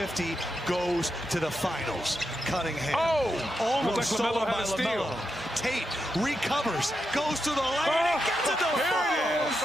50 goes to the finals. Cunningham. Oh! Almost like stolen LaMelo by. LaMelo. Tate recovers, goes to the lane, Oh, and gets it to there finals.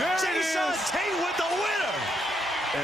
There it is. Jae'Sean. Tate with the.